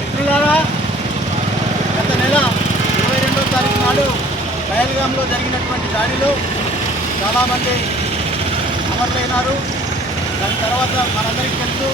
మిత్రులారా గత నెల ఇరవై రెండో తారీఖు నాడు జరిగినటువంటి దాడిలో చాలామంది అమరులైనారు. మనందరికీ తెలుసు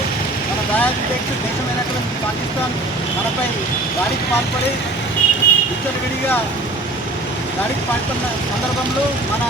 మన దయాధ్యక్ష దేశమైనటువంటి పాకిస్తాన్ మనపై దాడికి పాల్పడి విచ్చలవిడిగా దాడికి పాల్పడిన సందర్భంలో మన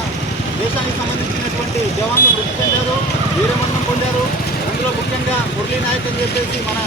దేశానికి సంబంధించినటువంటి జవాన్లు మృతి చెందారు వీరమరణం పొందారు. అందులో ముఖ్యంగా మురళీ నాయక్ అని చెప్పేసి మన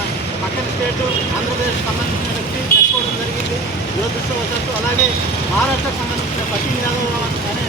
పక్కన స్టేటు ఆంధ్రప్రదేశ్ సంబంధించిన వ్యక్తి చచ్చిపోవడం జరిగింది. దురదృష్టవశాత్తు అలాగే మహారాష్ట్రకు సంబంధించిన పశ్చిమ యాదవ్ అనే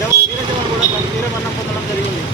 జవాన్ వీర జవాన్ కూడా వీరమరణం పొందడం జరిగింది.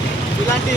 ఇలాంటి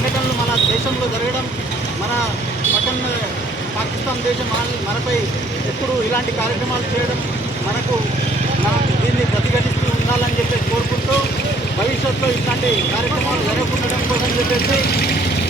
సంఘటనలు మన దేశంలో జరగడం మన పక్కన పాకిస్తాన్ దేశం మనపై ఎప్పుడు ఇలాంటి కార్యక్రమాలు చేయడం మనకు మనం దీన్ని ప్రతిఘటిస్తూ ఉండాలని చెప్పేసి కోరుకుంటూ భవిష్యత్తులో ఇట్లాంటి కార్యక్రమాలు జరగకుండడం కోసం చెప్పేసి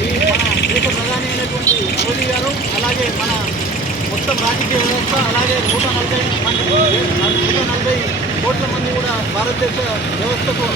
ఈ మన దేశ ప్రధాని అయినటువంటి మోదీ గారు అలాగే మన మొత్తం రాజకీయ వ్యవస్థ అలాగే నూట నలభై మంది నూట నలభై కోట్ల మంది కూడా భారతదేశ వ్యవస్థకు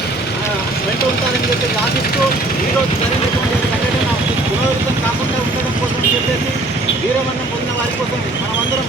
వెంట ఉంటారని చెప్పేసి ఆశిస్తూ ఈరోజు జరిగిన చెప్పేసి వీరమరణం పొందిన వారి కోసం మనమందరం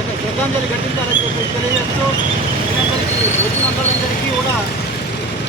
ఒక శ్రద్ధాంజలి ఘటించాలని చెప్పి తెలియజేస్తూ మీరందరికీ వచ్చినందరికీ కూడా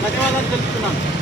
ధన్యవాదాలు తెలుపుతున్నాను.